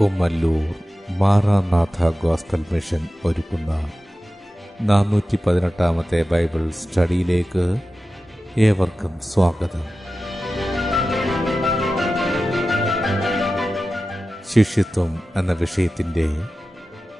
Kummallur Maranatha gospel mission ഒരുക്കുന്ന നാനൂറ്റി പതിനെട്ടാമത്തെ ബൈബിൾ സ്റ്റഡിയിലേക്ക് ഏവർക്കും സ്വാഗതം. ശിഷ്യത്വം എന്ന വിഷയത്തിന്റെ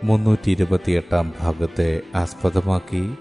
മുന്നൂറ്റി ഇരുപത്തിയെട്ടാം ഭാഗത്തെ ആസ്പദമാക്കി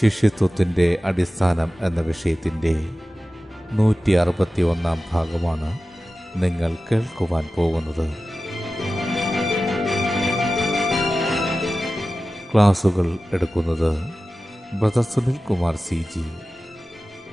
ശിഷ്യത്വത്തിന്റെ അടിസ്ഥാനം എന്ന വിഷയത്തിന്റെ നൂറ്റി അറുപത്തി ഒന്നാം ഭാഗമാണ് നിങ്ങൾ കേൾക്കുവാൻ പോകുന്നത്. ക്ലാസുകൾ എടുക്കുന്നത് brother Sunil Kumar C G.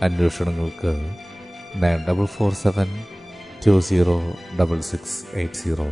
അന്വേഷണങ്ങൾക്ക് nine double four seven two zero double six eight zero.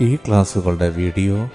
ഈ ക്ലാസുകളുടെ video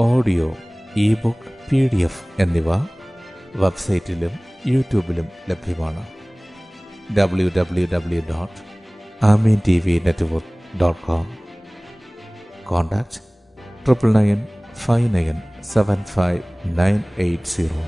audio e book P D F എന്നിവ വെബ്സൈറ്റിലും യൂട്യൂബിലും ലഭ്യമാണ്. W W W dot Amen T V network dot com contact triple nine five nine seven five nine eight zero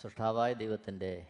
സൃഷ്ടാവായ ദൈവത്തിന്റെ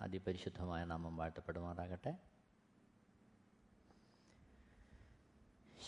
അതിപരിശുദ്ധമായ നാമം വാഴ്ത്തപ്പെടുമാറാകട്ടെ.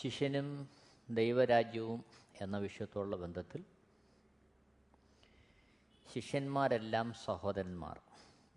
ശിഷ്യനും ദൈവരാജ്യവും എന്ന വിഷയത്തോടുള്ള ബന്ധത്തിൽ ശിഷ്യന്മാരെല്ലാം സഹോദരന്മാർ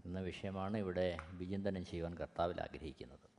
എന്ന വിഷയമാണ് ഇവിടെ വിചിന്തനം ചെയ്യുവാൻ കർത്താവിൽ ആഗ്രഹിക്കുന്നത്.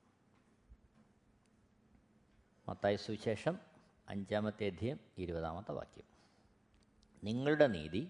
മത്തായ സുവിശേഷം അഞ്ചാമത്തെ അധ്യയം ഇരുപതാമത്തെ വാക്യം. നിങ്ങളുടെ നീതി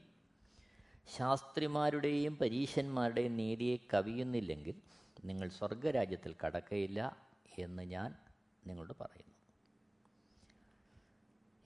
ശാസ്ത്രിമാരുടെയും പരീശന്മാരുടെയും നീതിയെ കവിയുന്നില്ലെങ്കിൽ നിങ്ങൾ സ്വർഗരാജ്യത്തിൽ കടക്കയില്ല എന്ന് ഞാൻ നിങ്ങളോട് പറയുന്നു.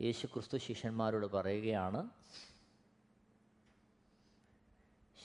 യേശു ക്രിസ്തു ശിഷ്യന്മാരോട് പറയുകയാണ്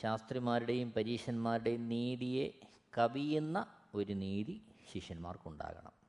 ശാസ്ത്രിമാരുടെയും പരീശന്മാരുടെയും നീതിയെ കവിയുന്ന ഒരു നീതി ശിഷ്യന്മാർക്കുണ്ടാകണം.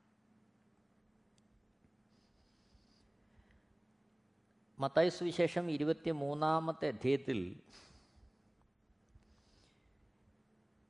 മത്തായ സുവിശേഷം ഇരുപത്തി മൂന്നാമത്തെ അധ്യായത്തിൽ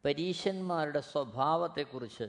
പരീശന്മാരുടെ സ്വഭാവത്തെക്കുറിച്ച്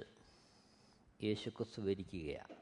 യേശുക്രിസ്തു വിവരിക്കുകയാണ്.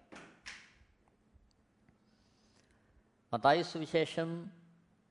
മത്തായ സുവിശേഷം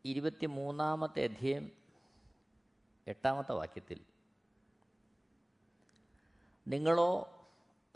ഇരുപത്തി മൂന്നാമത്തെ അധ്യയം എട്ടാമത്തെ വാക്യത്തിൽ നിങ്ങളോ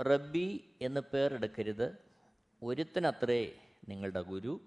റബ്ബി എന്ന് പേരെടുക്കരുത് ഒരുത്തിനത്രേ നിങ്ങളുടെ ഗുരു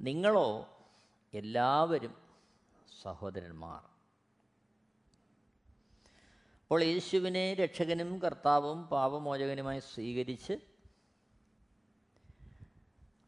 നിങ്ങളോ എല്ലാവരും സഹോദരന്മാർ. അപ്പോൾ യേശുവിനെ രക്ഷകനും കർത്താവും പാപമോചകനുമായി സ്വീകരിച്ച്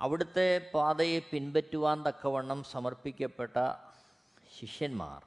അവിടുത്തെ പാതയെ പിൻപറ്റുവാൻ തക്കവണ്ണം സമർപ്പിക്കപ്പെട്ട ശിഷ്യന്മാർ.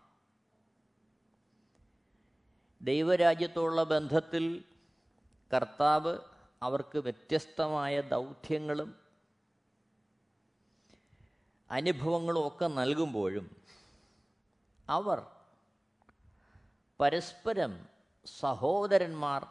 ദൈവരാജ്യത്തോടുള്ള ബന്ധത്തിൽ കർത്താവ് അവർക്ക് വ്യത്യസ്തമായ ദൗത്യങ്ങളും അനുഭവങ്ങളും ഒക്കെ നൽകുമ്പോഴും അവർ പരസ്പരം സഹോദരന്മാർ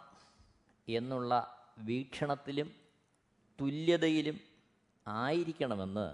എന്നുള്ള വീക്ഷണത്തിലും തുല്യതയിലും ആയിരിക്കണമെന്ന്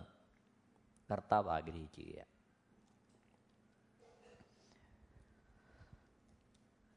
കർത്താവ് ആഗ്രഹിക്കുകയാണ്.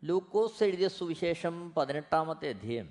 ലൂക്കോസ് എഴുതിയ സുവിശേഷം പതിനെട്ടാമത്തെ അധ്യയം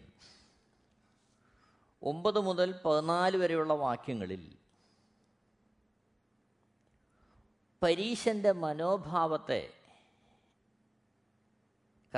ഒമ്പത് മുതൽ പതിനാല് വരെയുള്ള വാക്യങ്ങളിൽ പരീശന്റെ മനോഭാവത്തെ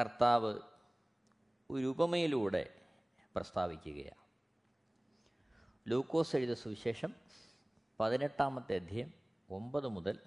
കർത്താവ് ഒരു ഉപമയിലൂടെ പ്രസ്താവിക്കുകയാണ്. ലൂക്കോസ് എഴുത സുവിശേഷം പതിനെട്ടാമത്തെ അധ്യയം ഒമ്പത് മുതൽ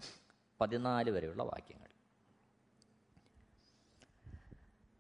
പതിനാല് വരെയുള്ള വാക്യങ്ങൾ.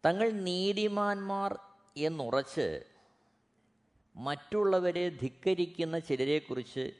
തങ്ങൾ നീതിമാന്മാർ എന്നുറച്ച് മറ്റുള്ളവരെ ധിക്കരിക്കുന്ന ചിലരെക്കുറിച്ച്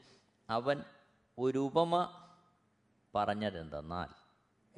അവൻ ഒരു ഉപമ പറഞ്ഞതെന്തെന്നാൽ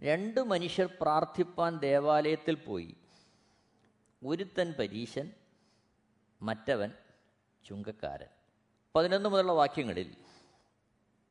രണ്ട് മനുഷ്യർ പ്രാർത്ഥിപ്പാൻ ദേവാലയത്തിൽ പോയി. ഒരുത്തൻ പരീശൻ മറ്റവൻ ചുങ്കക്കാരൻ. പതിനൊന്ന് മുതലുള്ള വാക്യങ്ങളിൽ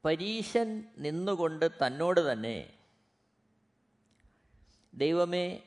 പരീശൻ നിന്നുകൊണ്ട് തന്നോട് തന്നെ ദൈവമേ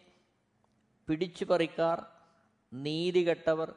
പിടിച്ചു പറിക്കാർ നീതികെട്ടവർ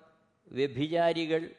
വ്യഭിചാരികൾ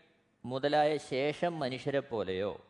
മുതലായ ശേഷം മനുഷ്യരെ പോലെയോ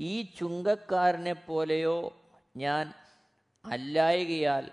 ഈ ചുങ്കക്കാരനെ പോലെയോ ഞാൻ അല്ലായകയാൽ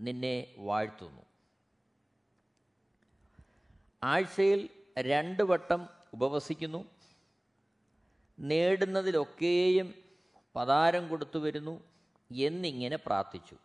നിന്നെ വാഴ്ത്തുന്നു. ആഴ്ചയിൽ രണ്ട് വട്ടം ഉപവസിക്കുന്നു. നേടുന്നതിലൊക്കെയും പതാരം കൊടുത്തു വരുന്നു എന്നിങ്ങനെ പ്രാർത്ഥിച്ചു.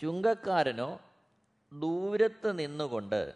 ചുങ്കക്കാരനോ ദൂരത്ത് നിന്നുകൊണ്ട്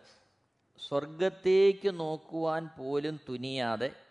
സ്വർഗത്തേക്ക് നോക്കുവാൻ പോലും തുനിയാതെ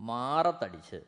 മാറത്തടിച്ച്.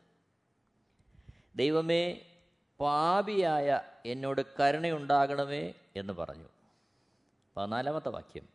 ദൈവമേ പാപിയായ എന്നോട് കരുണയുണ്ടാകണമേ എന്ന് പറഞ്ഞു. പതിനാലാമത്തെ വാക്യം.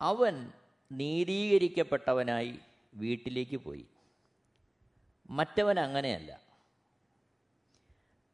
അവൻ നീതീകരിക്കപ്പെട്ടവനായി വീട്ടിലേക്ക് പോയി. മറ്റവൻ അങ്ങനെയല്ല.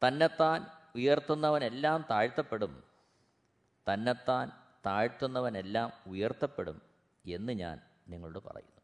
തന്നെത്താൻ ഉയർത്തുന്നവനെല്ലാം താഴ്ത്തപ്പെടും. തന്നെത്താൻ താഴ്ത്തുന്നവനെല്ലാം ഉയർത്തപ്പെടും എന്ന് ഞാൻ നിങ്ങളോട് പറയുന്നു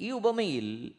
ഈ ഉപമയിൽ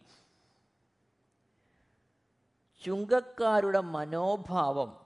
ചുങ്കക്കാരുടെ മനോഭാവം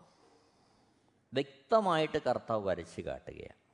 വ്യക്തമായിട്ട് കർത്താവ് വരച്ചു കാട്ടുകയാണ്.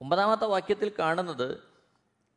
ഒമ്പതാമത്തെ വാക്യത്തിൽ കാണുന്നത്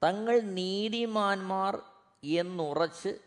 തങ്ങൾ നീതിമാന്മാർ എന്നുറച്ച്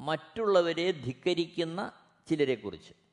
മറ്റുള്ളവരെ ധിക്കരിക്കുന്ന ചിലരെക്കുറിച്ച്.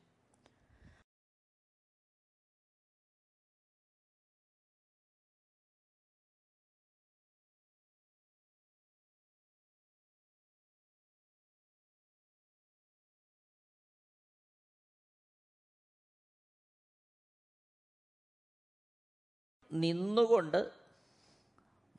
നിന്നുകൊണ്ട്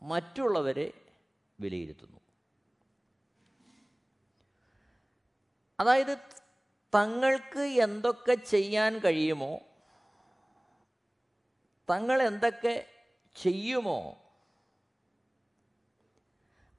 മറ്റുള്ളവരെ വിലയിരുത്തുന്നു. അതായത് തങ്ങൾക്ക് എന്തൊക്കെ ചെയ്യാൻ കഴിയുമോ തങ്ങൾ എന്തൊക്കെ ചെയ്യുമോ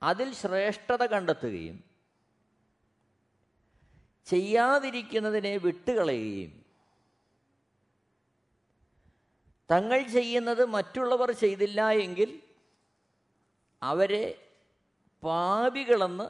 അതിൽ ശ്രേഷ്ഠത കണ്ടെത്തുകയും ചെയ്യാതിരിക്കുന്നതിനെ വിട്ടുകളയുകയും തങ്ങൾ ചെയ്യുന്നത് മറ്റുള്ളവർ ചെയ്തില്ല എങ്കിൽ അവരെ പാപികളെന്ന്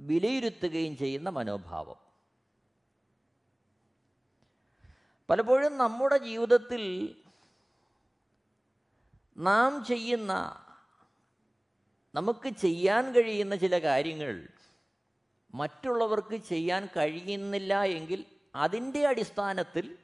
വിലയിരുത്തുകയും ചെയ്യുന്ന മനോഭാവം. പലപ്പോഴും നമ്മുടെ ജീവിതത്തിൽ നാം ചെയ്യുന്ന നമുക്ക് ചെയ്യാൻ കഴിയുന്ന ചില കാര്യങ്ങൾ മറ്റുള്ളവർക്ക് ചെയ്യാൻ കഴിയുന്നില്ല എങ്കിൽ അതിന്റെ അടിസ്ഥാനത്തിൽ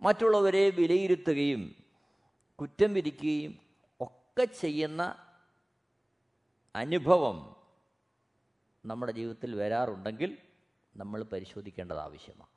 മറ്റുള്ളവരെ വിലയിരുത്തുകയും കുറ്റം വിധിക്കുകയും ഒക്കെ ചെയ്യുന്ന അനുഭവം നമ്മുടെ ജീവിതത്തിൽ വരാറുണ്ടെങ്കിൽ നമ്മൾ പരിശോധിക്കേണ്ടത് ആവശ്യമാണ്.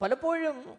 പലപ്പോഴും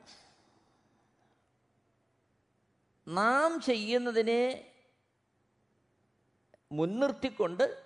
നാം ചെയ്യുന്നതിനെ മുൻനിർത്തിക്കൊണ്ട്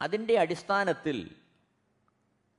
അതിന്റെ അടിസ്ഥാനത്തിൽ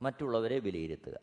മറ്റുള്ളവരെ വിലയിരുത്തുക.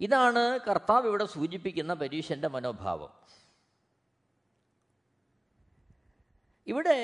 ഇതാണ് കർത്താവ് ഇവിടെ സൂചിപ്പിക്കുന്ന പരീക്ഷന്റെ മനോഭാവം. ഇവിടെ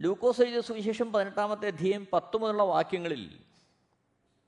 ലൂക്കോസ് എഴുതിയ സുവിശേഷം പതിനെട്ടാമത്തെ അധ്യയം പത്ത് മുതലുള്ള വാക്യങ്ങളിൽ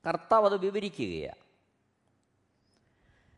കർത്താവ് അത് വിവരിക്കുകയാണ്.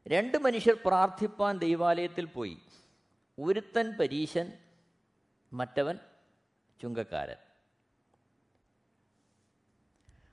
രണ്ട് മനുഷ്യർ പ്രാർത്ഥിപ്പാൻ ദൈവാലയത്തിൽ പോയി. ഒരുത്തൻ പരീശൻ മറ്റവൻ ചുങ്കക്കാരൻ.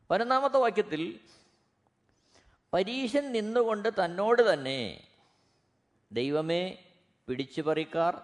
പതിനൊന്നാമത്തെ വാക്യത്തിൽ പരീശൻ നിന്നുകൊണ്ട് തന്നോട് തന്നെ ദൈവമേ പിടിച്ചുപറിക്കാർ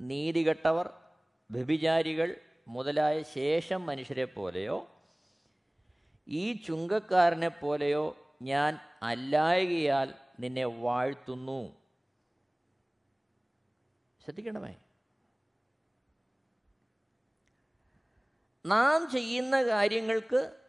നീതികെട്ടവർ വ്യഭിചാരികൾ മുതലായ ശേഷം മനുഷ്യരെ പോലെയോ ഈ ചുങ്കക്കാരനെ പോലെയോ ഞാൻ അല്ലായകയാൽ നിന്നെ വാഴ്ത്തുന്നു. ശ്രദ്ധിക്കണമേ. നാം ചെയ്യുന്ന കാര്യങ്ങൾക്ക്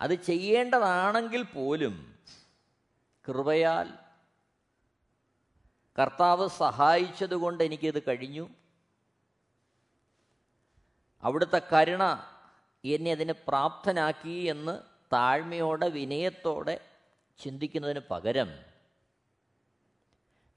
അത് ചെയ്യേണ്ടതാണെങ്കിൽ പോലും കൃപയാൽ കർത്താവ് സഹായിച്ചതുകൊണ്ട് എനിക്കിത് കഴിഞ്ഞു. അവിടുത്തെ കരുണ എന്നെ അതിന് പ്രാപ്തനാക്കി എന്ന് താഴ്മയോടെ വിനയത്തോടെ ചിന്തിക്കുന്നതിന് പകരം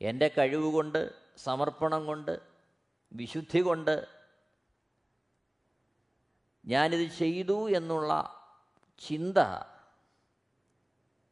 എന്റെ കഴിവുകൊണ്ട് സമർപ്പണം കൊണ്ട് വിശുദ്ധി കൊണ്ട് ഞാനിത് ചെയ്തു എന്നുള്ള ചിന്ത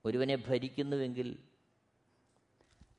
ഒരുവനെ ഭരിക്കുന്നുവെങ്കിൽ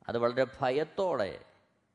അത് വളരെ ഭയത്തോടെ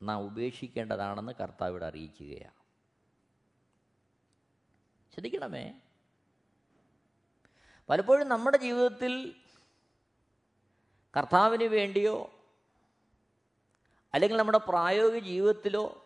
നാം ഉപേക്ഷിക്കേണ്ടതാണെന്ന് കർത്താവിടെ അറിയിക്കുകയാണ്. ശ്രദ്ധിക്കണമേ. പലപ്പോഴും നമ്മുടെ ജീവിതത്തിൽ കർത്താവിന് വേണ്ടിയോ അല്ലെങ്കിൽ നമ്മുടെ പ്രായോഗിക ജീവിതത്തിലോ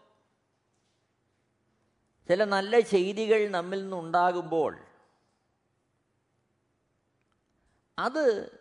ചില നല്ല ചെയ്തികൾ നമ്മിൽ നിന്നുണ്ടാകുമ്പോൾ അത്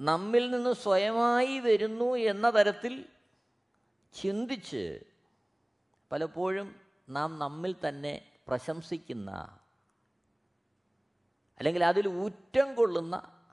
നമ്മിൽ നിന്ന് സ്വയമായി വരുന്നു എന്ന തരത്തിൽ ചിന്തിച്ച് പലപ്പോഴും നാം നമ്മിൽ തന്നെ പ്രശംസിക്കുന്ന അല്ലെങ്കിൽ അതിൽ ഊറ്റം കൊള്ളുന്ന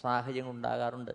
സാഹചര്യം ഉണ്ടാകാറുണ്ട്.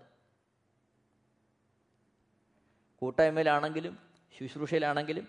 കൂട്ടായ്മയിലാണെങ്കിലും ശുശ്രൂഷയിലാണെങ്കിലും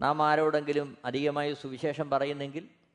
നാം ആരോടെങ്കിലും അധികമായി സുവിശേഷം പറയുന്നെങ്കിൽ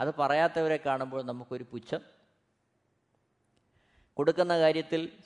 അത് പറയാത്തവരെ കാണുമ്പോൾ നമുക്കൊരു പുച്ഛം. കൊടുക്കുന്ന കാര്യത്തിൽ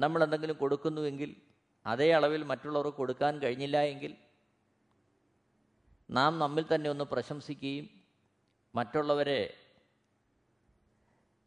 നമ്മൾ എന്തെങ്കിലും കൊടുക്കുന്നുവെങ്കിൽ അതേ അളവിൽ മറ്റുള്ളവർക്ക് കൊടുക്കാൻ കഴിഞ്ഞില്ല എങ്കിൽ നാം നമ്മിൽ തന്നെ ഒന്ന് പ്രശംസിക്കുകയും മറ്റുള്ളവരെ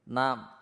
നാം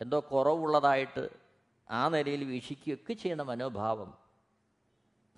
എന്തോ കുറവുള്ളതായിട്ട് ആ നിലയിൽ വീക്ഷിക്കുകയൊക്കെ ചെയ്യുന്ന മനോഭാവം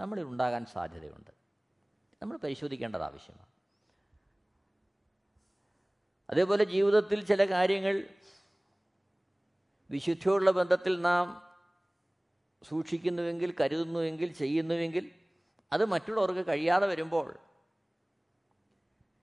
നമ്മളിൽ ഉണ്ടാകാൻ സാധ്യതയുണ്ട്. നമ്മൾ പരിശോധിക്കേണ്ടത് ആവശ്യമാണ്. അതേപോലെ ജീവിതത്തിൽ ചില കാര്യങ്ങൾ വിശുദ്ധിയുള്ള ബന്ധത്തിൽ നാം സൂക്ഷിക്കുന്നുവെങ്കിൽ കരുതുന്നുവെങ്കിൽ ചെയ്യുന്നുവെങ്കിൽ അത് മറ്റുള്ളവർക്ക് കഴിയാതെ വരുമ്പോൾ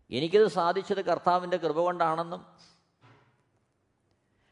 എനിക്കത് സാധിച്ചത് കർത്താവിന്റെ കൃപ കൊണ്ടാണെന്നും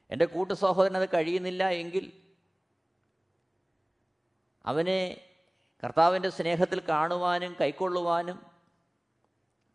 എന്റെ കൂട്ടു സഹോദരൻ അത് കഴിയുന്നില്ല എങ്കിൽ അവനെ കർത്താവിന്റെ സ്നേഹത്തിൽ കാണുവാനും കൈക്കൊള്ളുവാനും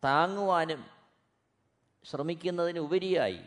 താങ്ങുവാനും ശ്രമിക്കുന്നതിന് ഉപരിയായി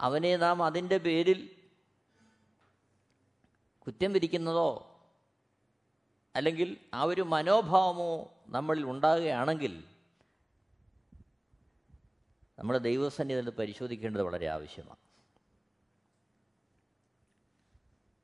അവനെ നാം അതിന്റെ പേരിൽ കുറ്റം വിധിക്കുന്നതോ അല്ലെങ്കിൽ ആ ഒരു മനോഭാവമോ നമ്മളിൽ ഉണ്ടാകുകയാണെങ്കിൽ നമ്മുടെ ദൈവസന്നിധി പരിശോധിക്കേണ്ടത് വളരെ ആവശ്യമാണ്.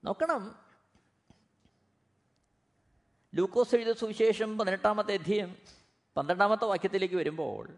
നോക്കണം. ലൂക്കോസ് എഴുതിയ സുവിശേഷം പതിനെട്ടാമത്തെ അധ്യയം പന്ത്രണ്ടാമത്തെ വാക്യത്തിലേക്ക് വരുമ്പോൾ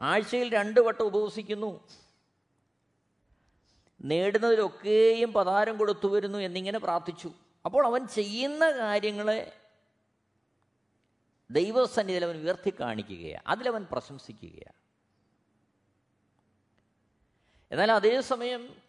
ആഴ്ചയിൽ രണ്ട് വട്ടം ഉപവസിക്കുന്നു. നേടുന്നതിലൊക്കെയും പതാരം കൊടുത്തു വരുന്നു എന്നിങ്ങനെ പ്രാർത്ഥിച്ചു. അപ്പോൾ അവൻ ചെയ്യുന്ന കാര്യങ്ങളെ ദൈവസന്നിധിയിൽ അവൻ ഉയർത്തി കാണിക്കുകയാണ് അതിലവൻ പ്രശംസിക്കുകയാണ്. എന്നാൽ അതേസമയം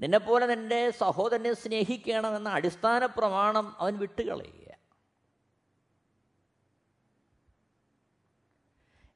നിന്നെപ്പോലെ നിന്റെ സഹോദരനെ സ്നേഹിക്കണമെന്ന അടിസ്ഥാന പ്രമാണം അവൻ വിട്ടുകളയുക.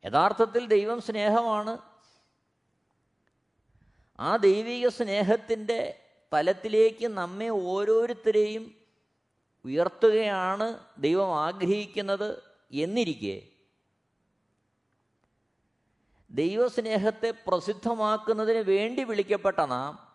യഥാർത്ഥത്തിൽ ദൈവം സ്നേഹമാണ്. ആ ദൈവിക സ്നേഹത്തിന്റെ തലത്തിലേക്ക് നമ്മെ ഓരോരുത്തരെയും ഉയർത്തുകയാണ് ദൈവം ആഗ്രഹിക്കുന്നത് എന്നിരിക്കെ ദൈവസ്നേഹത്തെ പ്രസിദ്ധമാക്കുന്നതിന് വേണ്ടി വിളിക്കപ്പെട്ട നാം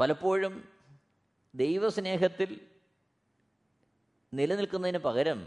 പലപ്പോഴും ദൈവസ്നേഹത്തിൽ നിലനിൽക്കുന്നതിന് പകരം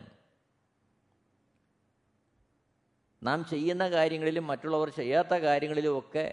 നാം ചെയ്യുന്ന കാര്യങ്ങളിലും മറ്റുള്ളവർ ചെയ്യാത്ത കാര്യങ്ങളിലുമൊക്കെ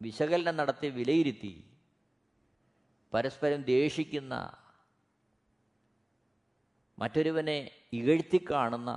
വിശകലനം നടത്തി വിലയിരുത്തി പരസ്പരം ദേഷിക്കുന്ന മറ്റൊരുവനെ ഇകഴ്ത്തിക്കാണുന്ന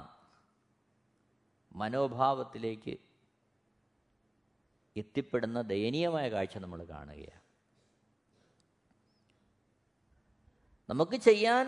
മനോഭാവത്തിലേക്ക് എത്തിപ്പെടുന്ന ദയനീയമായ കാഴ്ച നമ്മൾ കാണുകയാണ്. നമുക്ക് ചെയ്യാൻ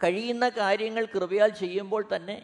കഴിയുന്ന കാര്യങ്ങൾ കൃപയാൽ ചെയ്യുമ്പോൾ തന്നെ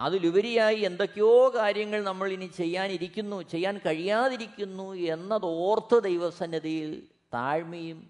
അതിലുപരിയായി എന്തൊക്കെയോ കാര്യങ്ങൾ നമ്മൾ ഇനി ചെയ്യാനിരിക്കുന്നു ചെയ്യാൻ കഴിയാതിരിക്കുന്നു എന്നതോർത്ത് ദൈവസന്നിധിയിൽ താഴ്മയും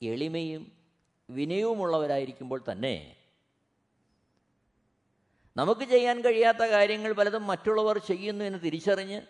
എളിമയും വിനയവുമുള്ളവരായിരിക്കുമ്പോൾ തന്നെ നമുക്ക് ചെയ്യാൻ കഴിയാത്ത കാര്യങ്ങൾ പലതും മറ്റുള്ളവർ ചെയ്യുന്നു എന്ന് തിരിച്ചറിഞ്ഞ്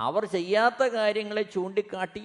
അവർ ചെയ്യാത്ത കാര്യങ്ങളെ ചൂണ്ടിക്കാട്ടി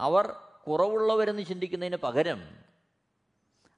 അവർ കുറവുള്ളവരെന്ന് ചിന്തിക്കുന്നതിന് പകരം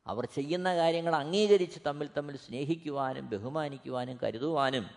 അവർ ചെയ്യുന്ന കാര്യങ്ങൾ അംഗീകരിച്ച് തമ്മിൽ തമ്മിൽ സ്നേഹിക്കുവാനും ബഹുമാനിക്കുവാനും കരുതുവാനും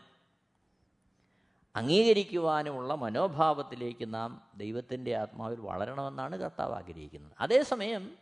അംഗീകരിക്കുവാനുമുള്ള മനോഭാവത്തിലേക്ക് നാം ദൈവത്തിന്റെ ആത്മാവിൽ വളരണമെന്നാണ് കർത്താവ് ആഗ്രഹിക്കുന്നത്. അതേസമയം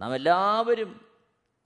നാം എല്ലാവരും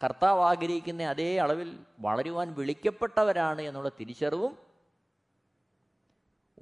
കർത്താവ് ആഗ്രഹിക്കുന്ന അതേ അളവിൽ വളരുവാൻ വിളിക്കപ്പെട്ടവരാണ് എന്നുള്ള തിരിച്ചറിവും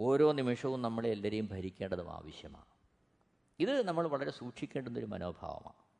ഓരോ നിമിഷവും നമ്മളെ എല്ലാവരെയും ഭരിക്കേണ്ടതും ആവശ്യമാണ്. ഇത് നമ്മൾ വളരെ സൂക്ഷിക്കേണ്ടുന്നൊരു മനോഭാവമാണ്.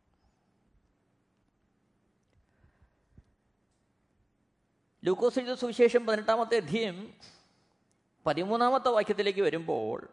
ലൂക്കോസ് സുവിശേഷം പതിനെട്ടാമത്തെ അധ്യയം പതിമൂന്നാമത്തെ വാക്യത്തിലേക്ക് വരുമ്പോൾ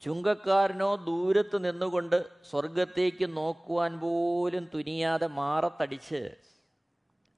ചുങ്കക്കാരനോ ദൂരത്ത് നിന്നുകൊണ്ട് സ്വർഗത്തേക്ക് നോക്കുവാൻ പോലും തുനിയാതെ മാറത്തടിച്ച്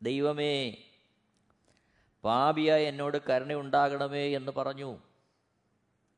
ദൈവമേ പാപിയായ എന്നോട് കരുണയുണ്ടാകണമേ എന്ന് പറഞ്ഞു.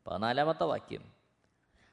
പതിനാലാമത്തെ വാക്യം.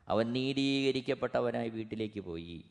അവൻ നീതീകരിക്കപ്പെട്ടവനായി വീട്ടിലേക്ക് പോയി.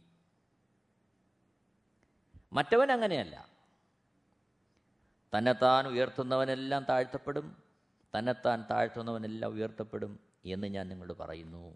മറ്റവൻ അങ്ങനെയല്ല. തന്നെത്താൻ ഉയർത്തുന്നവനെല്ലാം താഴ്ത്തപ്പെടും തന്നെത്താൻ താഴ്ത്തുന്നവനെല്ലാം ഉയർത്തപ്പെടും എന്ന് ഞാൻ നിങ്ങളോട് പറയുന്നു.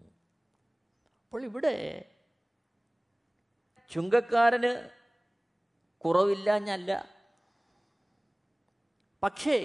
അപ്പോൾ ഇവിടെ ചുങ്കക്കാരന് കുറവില്ലാഞ്ഞല്ല പക്ഷേ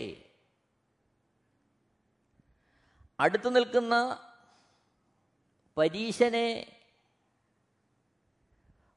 അടുത്തു നിൽക്കുന്ന പരീശനെ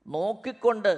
നോക്കിക്കൊണ്ട്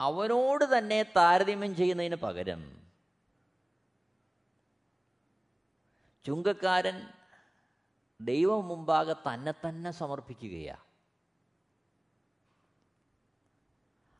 അവനോട് തന്നെ താരതമ്യം ചെയ്യുന്നതിന് പകരം ചുങ്കക്കാരൻ ദൈവം മുമ്പാകെ തന്നെ തന്നെ സമർപ്പിക്കുകയാണ്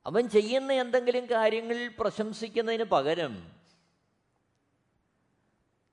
അവൻ ചെയ്യുന്ന എന്തെങ്കിലും കാര്യങ്ങളിൽ പ്രശംസിക്കുന്നതിന് പകരം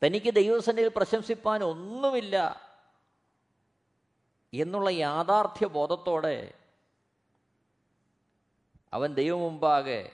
തനിക്ക് ദൈവസന്നിധിയിൽ പ്രശംസിപ്പാൻ ഒന്നുമില്ല എന്നുള്ള യാഥാർത്ഥ്യ ബോധത്തോടെ അവൻ ദൈവം മുമ്പാകെ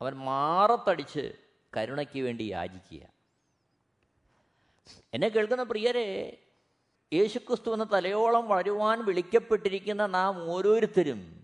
അവൻ മാറത്തടിച്ച് കരുണയ്ക്ക് വേണ്ടി യാചിക്കുക. എന്നെ കേൾക്കുന്ന പ്രിയരെ യേശുക്രിസ്തു എന്ന തലയോളം വളരുവാൻ വിളിക്കപ്പെട്ടിരിക്കുന്ന നാം ഓരോരുത്തരും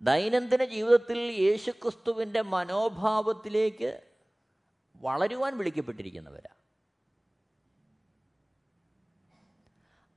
ദൈനംദിന ജീവിതത്തിൽ യേശുക്രിസ്തുവിന്റെ മനോഭാവത്തിലേക്ക് വളരുവാൻ വിളിക്കപ്പെട്ടിരിക്കുന്നവരാ.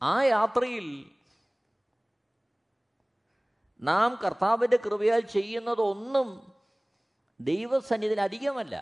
ആ യാത്രയിൽ നാം കർത്താവിന്റെ കൃപയാൽ ചെയ്യുന്നതൊന്നും ദൈവസന്നിധിയിൽ അധികമല്ല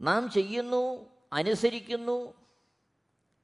നാം ചെയ്യുന്നു അനുസരിക്കുന്നു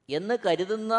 എന്ന് കരുതുന്ന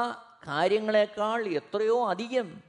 കാര്യങ്ങളെക്കാൾ എത്രയോ അധികം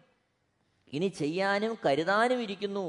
ഇനി ചെയ്യാനും കരുതാനും ഇരിക്കുന്നു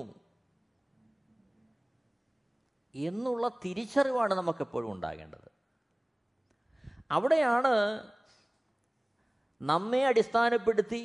എന്നുള്ള തിരിച്ചറിവാണ് നമുക്കെപ്പോഴും ഉണ്ടാകേണ്ടത്. അവിടെയാണ് നമ്മെ അടിസ്ഥാനപ്പെടുത്തി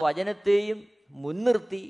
വചനത്തെയും മുൻനിർത്തി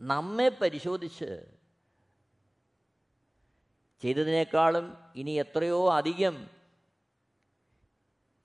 നമ്മെ പരിശോധിച്ച് ചെയ്തതിനേക്കാളും ഇനി എത്രയോ അധികം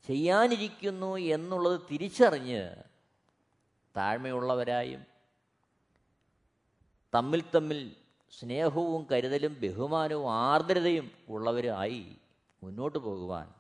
ചെയ്യാനിരിക്കുന്നു എന്നുള്ളത് തിരിച്ചറിഞ്ഞ് താഴ്മയുള്ളവരായും തമ്മിൽ തമ്മിൽ സ്നേഹവും കരുതലും ബഹുമാനവും ആർദ്രതയും ഉള്ളവരായി മുന്നോട്ട് പോകുവാൻ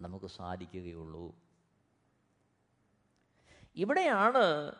നമുക്ക് സാധിക്കുകയുള്ളൂ. ഇവിടെയാണ്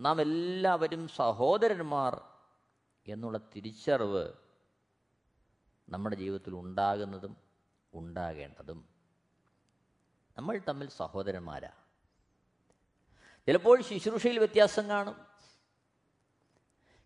നാം എല്ലാവരും സഹോദരന്മാർ എന്നുള്ള തിരിച്ചറിവ് നമ്മുടെ ജീവിതത്തിൽ ഉണ്ടാകുന്നതും ഉണ്ടാകേണ്ടതും. നമ്മൾ തമ്മിൽ സഹോദരന്മാരാ. ചിലപ്പോൾ ശുശ്രൂഷയിൽ വ്യത്യാസം കാണും.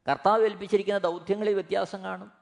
കർത്താവ് ഏൽപ്പിച്ചിരിക്കുന്ന ദൗത്യങ്ങളിൽ വ്യത്യാസം കാണും.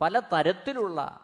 പല തരത്തിലുള്ള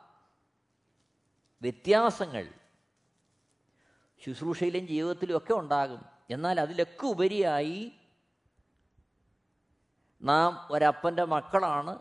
വ്യത്യാസങ്ങൾ ശുശ്രൂഷയിലും ജീവിതത്തിലും ഒക്കെ ഉണ്ടാകും. എന്നാൽ അതിലൊക്കെ ഉപരിയായി നാം ഒരപ്പന്റെ മക്കളാണ്.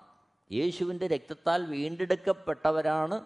യേശുവിന്റെ രക്തത്താൽ വീണ്ടെടുക്കപ്പെട്ടവരാണ്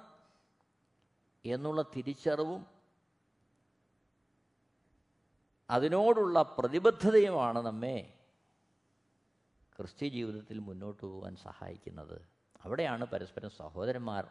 എന്നുള്ള തിരിച്ചറിവും അതിനോടുള്ള പ്രതിബദ്ധതയുമാണ് നമ്മെ ക്രിസ്ത്യ ജീവിതത്തിൽ മുന്നോട്ട് പോകാൻ സഹായിക്കുന്നത്. അവിടെയാണ് പരസ്പരം സഹോദരന്മാർ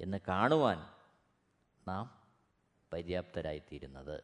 എന്ന് കാണുവാൻ നാം പര്യാപ്തരായിത്തീരുന്നത്.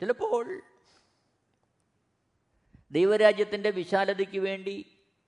ചിലപ്പോൾ ദൈവരാജ്യത്തിന്റെ വിശാലതയ്ക്ക് വേണ്ടി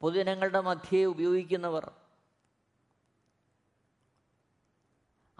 പൊതുജനങ്ങളുടെ മധ്യയെ ഉപയോഗിക്കുന്നവർ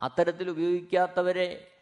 അത്തരത്തിൽ ഉപയോഗിക്കാത്തവരെ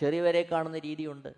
ചെറിയവരെ കാണുന്ന രീതിയുണ്ട്.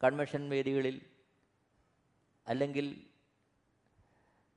കൺവെൻഷൻ വേദികളിൽ അല്ലെങ്കിൽ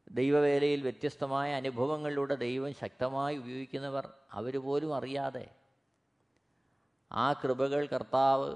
ദൈവവേലയിൽ വ്യത്യസ്തമായ അനുഭവങ്ങളിലൂടെ ദൈവം ശക്തമായി ഉപയോഗിക്കുന്നവർ അവർ പോലും അറിയാതെ ആ കൃപകൾ കർത്താവ്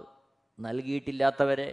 നൽകിയിട്ടില്ലാത്തവരെ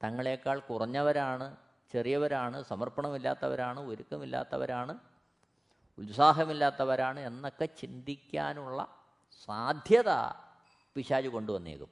തങ്ങളെക്കാൾ കുറഞ്ഞവരാണ് ചെറിയവരാണ് സമർപ്പണമില്ലാത്തവരാണ് ഒരുക്കമില്ലാത്തവരാണ് ഉത്സാഹമില്ലാത്തവരാണ് എന്നൊക്കെ ചിന്തിക്കാനുള്ള സാധ്യത പിശാജ് കൊണ്ടുവന്നേക്കും.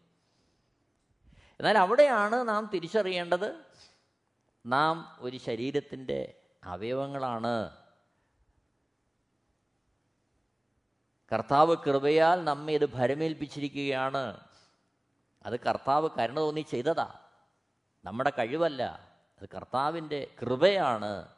എന്നാൽ അവിടെയാണ് നാം തിരിച്ചറിയേണ്ടത്. നാം ഒരു ശരീരത്തിന്റെ അവയവങ്ങളാണ്. കർത്താവ് കൃപയാൽ നമ്മെ ഇത് ഭരമേൽപ്പിച്ചിരിക്കുകയാണ്. അത് കർത്താവ് കരുണ തോന്നി ചെയ്തതാ. നമ്മുടെ കഴിവല്ല. അത് കർത്താവിന്റെ കൃപയാണ്.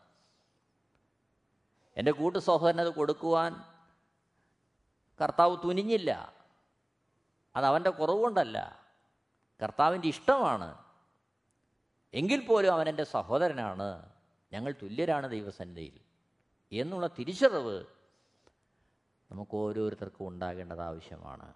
എന്റെ കൂട്ടു സഹോദരനത് കൊടുക്കുവാൻ കർത്താവ് തുനിഞ്ഞില്ല. അത് അവന്റെ കുറവുകൊണ്ടല്ല. കർത്താവിന്റെ ഇഷ്ടമാണ്. എങ്കിൽ പോലും അവൻ എന്റെ സഹോദരനാണ്. ഞങ്ങൾ തുല്യരാണ് ദൈവസന്നിധിയിൽ. എന്നുള്ള തിരിച്ചറിവ് നമുക്ക് ഓരോരുത്തർക്കും ഉണ്ടാകേണ്ടത് ആവശ്യമാണ്.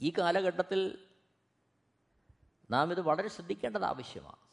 ഈ കാലഘട്ടത്തിൽ നാം ഇത് വളരെ ശ്രദ്ധിക്കേണ്ടത് ആവശ്യമാണ്.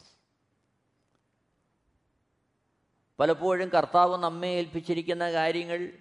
പലപ്പോഴും കർത്താവ് നമ്മെ ഏൽപ്പിച്ചിരിക്കുന്ന കാര്യങ്ങൾ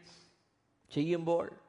ചെയ്യുമ്പോൾ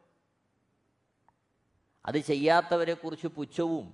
അത് ചെയ്യാത്തവരെക്കുറിച്ച് പുച്ഛവും.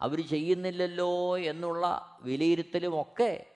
അവർ ചെയ്യുന്നില്ലല്ലോ എന്നുള്ള വിലയിരുത്തലുമൊക്കെ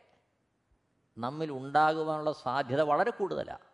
നമ്മിൽ ഉണ്ടാകുവാനുള്ള സാധ്യത വളരെ കൂടുതലാണ്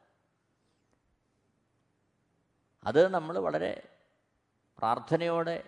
അത് നമ്മൾ വളരെ പ്രാർത്ഥനയോടെ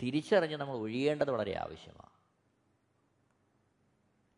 തിരിച്ചറിഞ്ഞ് നമ്മൾ ഒഴിയേണ്ടത് വളരെ ആവശ്യമാണ്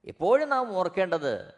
എപ്പോഴും നാം ഓർക്കേണ്ടത്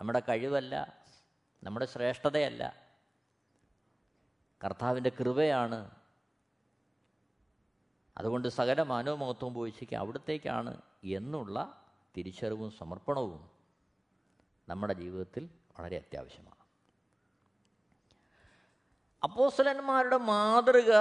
നമ്മുടെ കഴിവല്ല നമ്മുടെ ശ്രേഷ്ഠതയല്ല കർത്താവിന്റെ കൃപയാണ്. അതുകൊണ്ട് സകല മാനവമഹത്വം പോയിച്ചയ്ക്ക് അവിടത്തേക്കാണ് എന്നുള്ള തിരിച്ചറിവും സമർപ്പണവും നമ്മുടെ ജീവിതത്തിൽ വളരെ അത്യാവശ്യമാണ്. അപ്പോസലന്മാരുടെ മാതൃക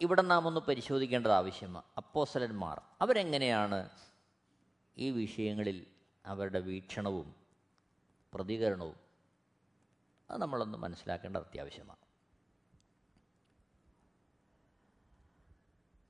ഇവിടെ നാം ഒന്ന് പരിശോധിക്കേണ്ടത് ആവശ്യമാണ്. അപ്പോസലന്മാർ അവരെങ്ങനെയാണ് ഈ വിഷയങ്ങളിൽ അവരുടെ വീക്ഷണവും പ്രതികരണവും അത് നമ്മളൊന്ന് മനസ്സിലാക്കേണ്ടത് അത്യാവശ്യമാണ്.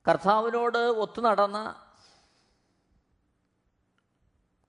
കർത്താവിനോട് ഒത്തു നടന്ന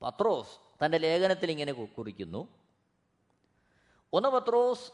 പത്രോസ് തന്റെ ലേഖനത്തിൽ ഇങ്ങനെ കുറിക്കുന്നു. ഒന്ന് പത്രോസ്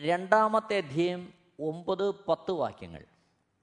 രണ്ടാമത്തെ അധ്യയം ഒമ്പത് പത്ത് വാക്യങ്ങൾ.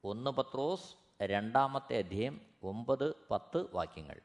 ഒന്ന് പത്രോസ് രണ്ടാമത്തെ അധ്യയം ഒമ്പത് പത്ത് വാക്യങ്ങൾ.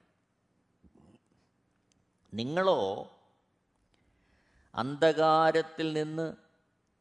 നിങ്ങളോ അന്ധകാരത്തിൽ നിന്ന്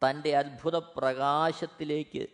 തന്റെ അത്ഭുത പ്രകാശത്തിലേക്ക്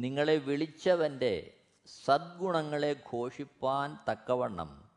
നിങ്ങളെ വിളിച്ചവന്റെ സദ്ഗുണങ്ങളെ ഘോഷിപ്പാൻ തക്കവണ്ണം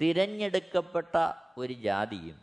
തിരഞ്ഞെടുക്കപ്പെട്ട ഒരു ജാതിയും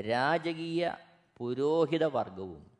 രാജകീയ പുരോഹിത വർഗവും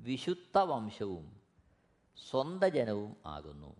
വിശുദ്ധ വംശവും സ്വന്ത ജനവും ആകുന്നു.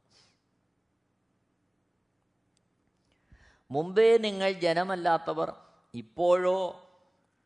മുമ്പേ നിങ്ങൾ ജനമല്ലാത്തവർ ഇപ്പോഴോ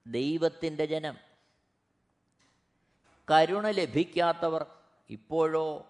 ദൈവത്തിന്റെ ജനം. കരുണ ലഭിക്കാത്തവർ ഇപ്പോഴോ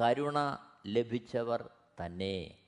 കരുണ ലഭിച്ചവർ തന്നെ.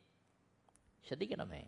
ശ്രദ്ധിക്കണമേ.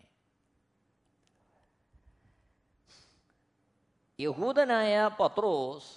യഹൂദനായ പത്രോസ്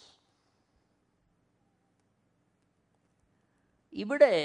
ഇവിടെ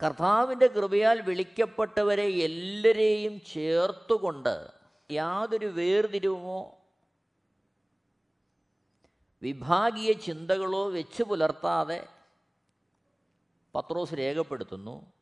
കർത്താവിന്റെ കൃപയാൽ വിളിക്കപ്പെട്ടവരെ എല്ലാവരെയും ചേർത്തുകൊണ്ട് യാതൊരു വേർതിരിവുമോ വിഭാഗീയ ചിന്തകളോ വെച്ച് പുലർത്താതെ പത്രോസ് രേഖപ്പെടുത്തുന്നു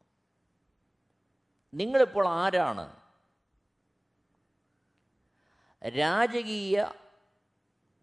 നിങ്ങളിപ്പോൾ ആരാണ്? രാജകീയ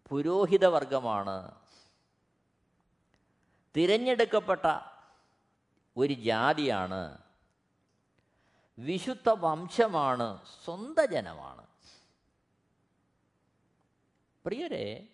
പുരോഹിത വർഗമാണ് തിരഞ്ഞെടുക്കപ്പെട്ട ഒരു ജാതിയാണ്. വിശുദ്ധ വംശമാണ് സ്വന്തജനമാണ്. പ്രിയരെ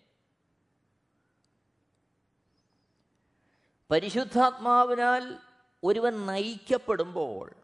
പരിശുദ്ധാത്മാവിനാൽ ഒരുവൻ നയിക്കപ്പെടുമ്പോൾ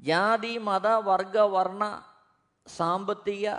ജാതി മത വർഗ വർണ സാമ്പത്തിക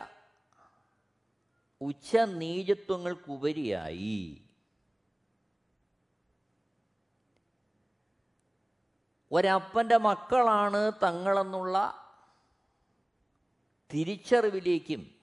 ഉച്ച നീചത്വങ്ങൾക്കുപരിയായി. ഒരപ്പന്റെ മക്കളാണ് തങ്ങളെന്നുള്ള തിരിച്ചറിവിലേക്കും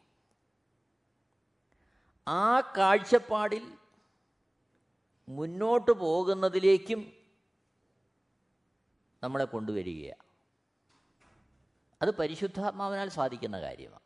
ആ കാഴ്ചപ്പാടിൽ മുന്നോട്ട് പോകുന്നതിലേക്കും നമ്മളെ കൊണ്ടുവരികയാണ്. അത് പരിശുദ്ധാത്മാവിനാൽ സാധിക്കുന്ന കാര്യമാണ്.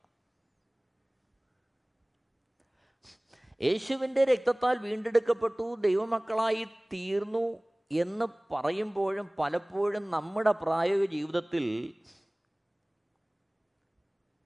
യേശുവിന്റെ രക്തത്താൽ വീണ്ടെടുക്കപ്പെട്ടു ദൈവമക്കളായി തീർന്നു എന്ന് പറയുമ്പോഴും പലപ്പോഴും നമ്മുടെ പ്രായോഗിക ജീവിതത്തിൽ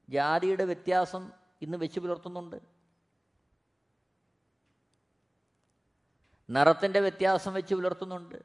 ജാതിയുടെ വ്യത്യാസം ഇന്ന് വെച്ച് പുലർത്തുന്നുണ്ട്. നിറത്തിന്റെ വ്യത്യാസം വെച്ച് പുലർത്തുന്നുണ്ട്.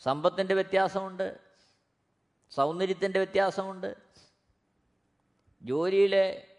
സമ്പത്തിന്റെ വ്യത്യാസമുണ്ട്. സൗന്ദര്യത്തിന്റെ വ്യത്യാസമുണ്ട്. ജോലിയിലെ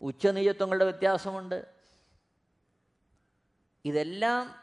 ഉച്ചനീചത്വങ്ങളുടെ വ്യത്യാസമുണ്ട്. ഇതെല്ലാം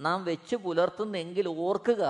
നാം വെച്ച് പുലർത്തുന്നെങ്കിൽ ഓർക്കുക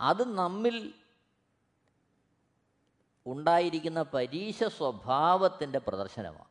അത് നമ്മിൽ ഉണ്ടായിരിക്കുന്ന പരീശ സ്വഭാവത്തിന്റെ പ്രദർശനമാണ്.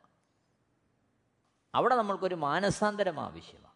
അവിടെ നമ്മൾക്കൊരു മാനസാന്തരം ആവശ്യമാണ്.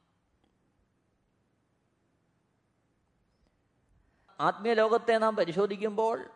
ആത്മീയ ലോകത്തെ നാം പരിശോധിക്കുമ്പോൾ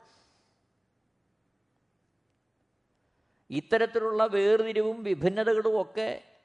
ഇത്തരത്തിലുള്ള വേർതിരിവും വിഭിന്നതകളും ഒക്കെ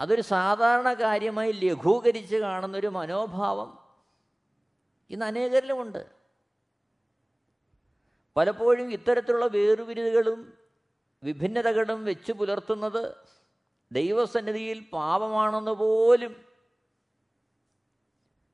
അതൊരു സാധാരണ കാര്യമായി ലഘൂകരിച്ച് കാണുന്നൊരു മനോഭാവം ഇന്ന് അനേകരിലുമുണ്ട്. പലപ്പോഴും ഇത്തരത്തിലുള്ള വേർവിരുതുകളും വിഭിന്നതകളും വെച്ച് പുലർത്തുന്നത് ദൈവസന്നിധിയിൽ പാപമാണെന്ന് പോലും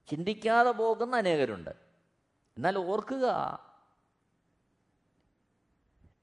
ചിന്തിക്കാതെ പോകുന്ന അനേകരുണ്ട്. എന്നാൽ ഓർക്കുക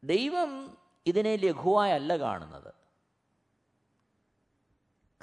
ദൈവം ഇതിനെ ലഘുവായല്ല കാണുന്നത്.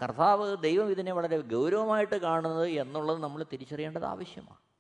കർത്താവ് ദൈവം ഇതിനെ വളരെ ഗൗരവമായിട്ട് കാണുന്നത് എന്നുള്ളത് നമ്മൾ തിരിച്ചറിയേണ്ടത് ആവശ്യമാണ്.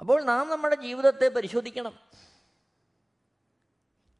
അപ്പോൾ നാം നമ്മുടെ ജീവിതത്തെ പരിശോധിക്കണം.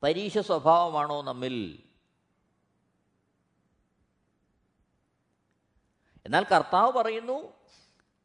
പരീക്ഷ സ്വഭാവമാണോ നമ്മിൽ? എന്നാൽ കർത്താവ് പറയുന്നു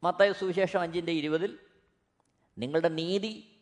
മത്തായ സുവിശേഷം അഞ്ചിന്റെ ഇരുപതിൽ നിങ്ങളുടെ നീതി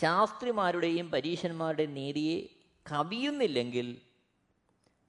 ശാസ്ത്രിമാരുടെയും പരീശന്മാരുടെയും നീതിയെ കവിയുന്നില്ലെങ്കിൽ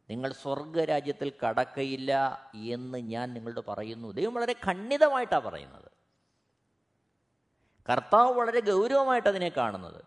നിങ്ങൾ സ്വർഗരാജ്യത്തിൽ കടക്കയില്ല എന്ന് ഞാൻ നിങ്ങളോട് പറയുന്നു. ദൈവം വളരെ ഖണ്ഡിതമായിട്ടാണ് പറയുന്നത്. കർത്താവ് വളരെ ഗൗരവമായിട്ട് അതിനെ കാണുന്നത്.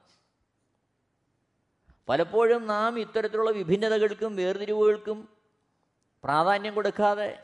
പലപ്പോഴും നാം ഇത്തരത്തിലുള്ള വിഭിന്നതകൾക്കും വേർതിരിവുകൾക്കും പ്രാധാന്യം കൊടുക്കാതെ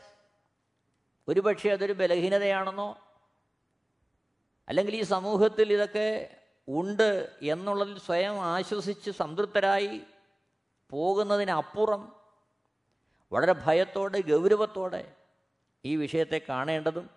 ഒരുപക്ഷെ അതൊരു ബലഹീനതയാണെന്നോ അല്ലെങ്കിൽ ഈ സമൂഹത്തിൽ ഇതൊക്കെ ഉണ്ട് എന്നുള്ളതിൽ സ്വയം ആശ്വസിച്ച് സംതൃപ്തരായി പോകുന്നതിനപ്പുറം വളരെ ഭയത്തോടെ ഗൗരവത്തോടെ ഈ വിഷയത്തെ കാണേണ്ടതും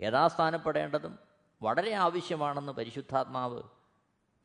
യഥാസ്ഥാനപ്പെടേണ്ടതും വളരെ ആവശ്യമാണെന്ന് പരിശുദ്ധാത്മാവ്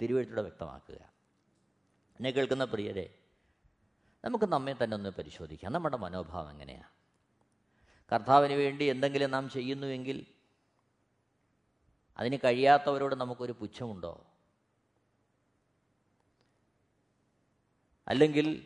തിരുവഴുത്തിലൂടെ വ്യക്തമാക്കുക. എന്നെ കേൾക്കുന്ന പ്രിയരെ നമുക്ക് നമ്മെ തന്നെ ഒന്ന് പരിശോധിക്കാം. നമ്മുടെ മനോഭാവം എങ്ങനെയാണ് കർത്താവിന് വേണ്ടി എന്തെങ്കിലും നാം ചെയ്യുന്നുവെങ്കിൽ അതിന് കഴിയാത്തവരോട് നമുക്കൊരു പുച്ഛമുണ്ടോ? അല്ലെങ്കിൽ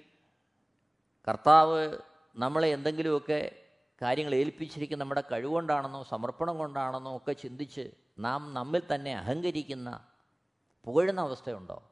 കർത്താവ് നമ്മളെ എന്തെങ്കിലുമൊക്കെ കാര്യങ്ങൾ ഏൽപ്പിച്ചിരിക്കുന്ന നമ്മുടെ കഴിവുകൊണ്ടാണെന്നോ സമർപ്പണം കൊണ്ടാണെന്നോ ഒക്കെ ചിന്തിച്ച് നാം നമ്മിൽ തന്നെ അഹങ്കരിക്കുന്ന പുകഴുന്ന അവസ്ഥയുണ്ടോ?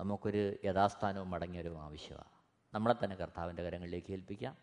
നമുക്കൊരു യഥാസ്ഥാനവും മടങ്ങിയൊരു ആവശ്യമാണ്. നമ്മളെ തന്നെ കർത്താവിന്റെ കരങ്ങളിലേക്ക് ഏൽപ്പിക്കാം.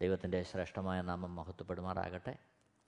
ദൈവത്തിന്റെ ശ്രേഷ്ഠമായ നാമം മഹത്വപ്പെടുമാറാകട്ടെ.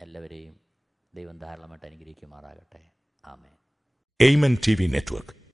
എല്ലാവരെയും ദൈവം ധാരാളമായിട്ട് അനുഗ്രഹിക്കുമാറാകട്ടെ. ആമേ Amen T V network